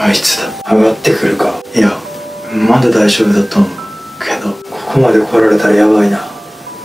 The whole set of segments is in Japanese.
あいつだ。上がってくるか。いやまだ大丈夫だと思うけど。ここまで来られたらやばいな。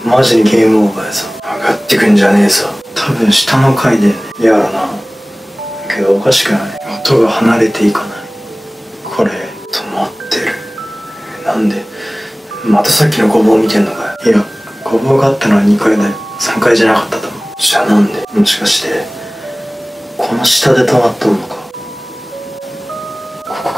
マジにゲームオーバーやぞ。上がってくんじゃねえぞ。多分下の階でやろな。けどおかしくない。音が離れていかない。これ止まってる。なんでまたさっきのごぼう見てんのかいやごぼうがあったのは2階だよ3階じゃなかったと思う。じゃあなんで？もしかしてこの下で止まっとんの？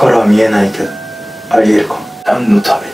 からは見えないけどありえるかも。何のために？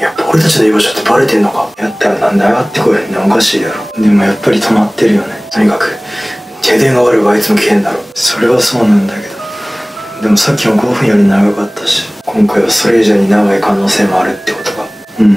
やっぱ俺たちの居場所ってバレてんのか？やったらなんで上がってこいねんおかしいやろ。でもやっぱり止まってるよね。とにかく停電が悪いあいつも危険だろ。それはそうなんだけど。でもさっきも5分より長かったし今回はそれ以上に長い可能性もあるってことか。うん。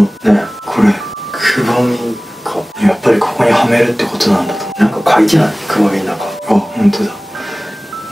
おねえこれくぼみか。やっぱりここにはめるってことなんだとなんか書いてない？くぼみの中。あ本当だ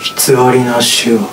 偽りの死は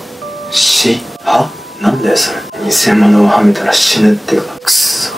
死は？なんだよそれ。偽物をはめたら死ぬってか。くそ。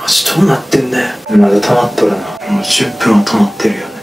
マジどうなってんだよ。まだ止まっとるな。もう10分は止まってるよね。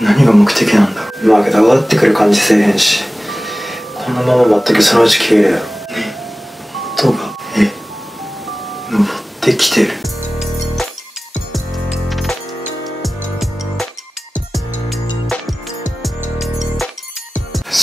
何が目的なんだろう。まあけど上がってくる感じせえへんし。このまま待っとけそのうち消える。やろ音が。え。登ってきてる。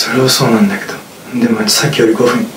それはそうなんだけど。でもさっきより5分。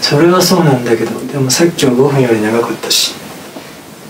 それはそうなんだけど。でもさっきは5分より長かったし。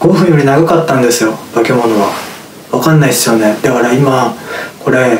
5分より長かったんですよ。化け物は。分かんないっすよね。だから今これ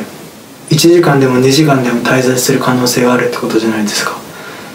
1時間でも2時間でも滞在する可能性があるってことじゃないですか。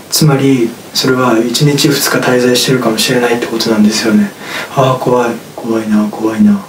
つまりそれは1日2日滞在してるかもしれないってことなんですよね。ああ怖い。怖いな怖いな。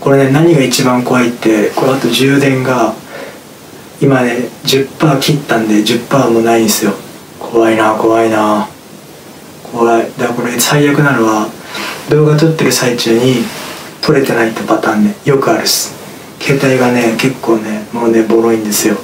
これね何が一番怖いってこれあと充電が今ね10%切ったんで10%もないんですよ。怖いな怖いな。怖い。だからこれ最悪なのは動画撮ってる最中に撮れてないってパターンねよくあるっす。携帯がね結構ねもうねボロいんですよ。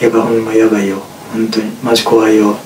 やばいほんまやばいよ。本当に。マジ怖いよ。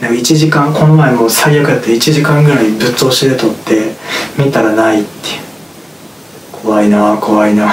なんか1時間この前もう最悪だって1時間ぐらいぶっ通しで撮って見たらないって怖いな怖いな。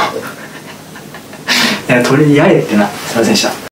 取り合えってなすいませんでした